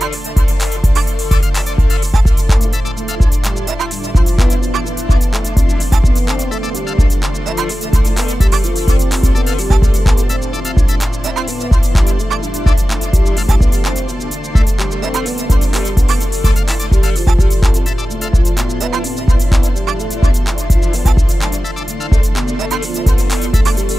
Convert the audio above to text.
Bye.